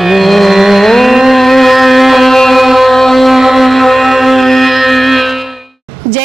జై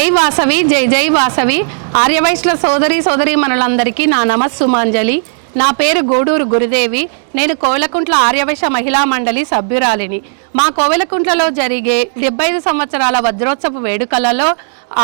వాసవి జై జై వాసవి. ఆర్యవైశ్ల సోదరి సోదరి మనులందరికీ నా నమస్సుమాంజలి. నా పేరు గూడూరు గురుదేవి. నేను కోవెలకుంట్ల ఆర్యవైశ్య మహిళా మండలి సభ్యురాలిని. మా కోవెలకుంట్లలో జరిగే డెబ్బై ఐదు సంవత్సరాల వజ్రోత్సవ వేడుకలలో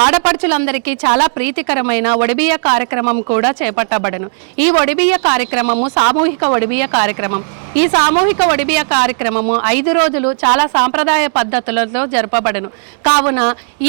ఆడపడుచులందరికీ చాలా ప్రీతికరమైన ఒడిబియ్య కార్యక్రమం కూడా చేపట్టబడను. ఈ ఒడిబియ్య కార్యక్రమము సామూహిక ఒడిబియ్య కార్యక్రమం. ఈ సామూహిక ఒడిబియ్య కార్యక్రమము ఐదు రోజులు చాలా సాంప్రదాయ పద్ధతులతో జరపబడను. కావున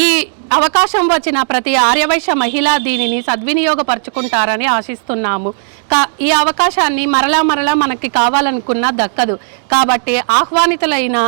ఈ అవకాశం వచ్చిన ప్రతి ఆర్యవైశ్య మహిళ దీనిని సద్వినియోగపరుచుకుంటారని ఆశిస్తున్నాము. కా ఈ అవకాశాన్ని మరలా మరలా మనకి కావాలనుకున్నా దక్కదు. కాబట్టి ఆహ్వానితులైన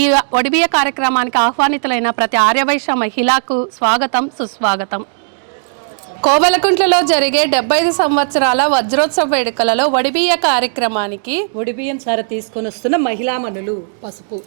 ఈ ఒడిబియ కార్యక్రమానికి ఆహ్వానితులైన ప్రతి ఆర్యవైశ్య మహిళకు స్వాగతం సుస్వాగతం. కోవలకుంట్లలో జరిగే డెబ్బై ఐదు సంవత్సరాల వజ్రోత్సవ వేడుకలలో ఒడిబియ్య కార్యక్రమానికి ఒడిబియ్యం సార తీసుకొని వస్తున్న మహిళామణులు పసుపు.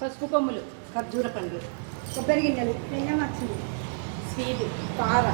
పసుపు కొమ్ములు ఖర్జూర పండ్లు కొబ్బరి గింజలు బెల్లమచ్చులు స్వీట్ కార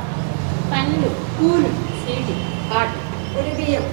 పండ్లు పూలు స్వీట్ పొడి బియ్యం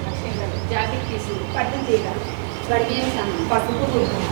జాకెట్ పీసు పట్టు తీగ గడిబియ్యం పసుపు కుంకుమ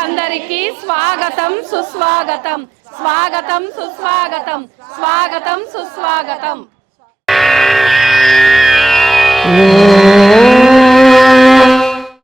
అందరికీ స్వాగతం సుస్వాగతం. స్వాగతం సుస్వాగతం. స్వాగతం సుస్వాగతం.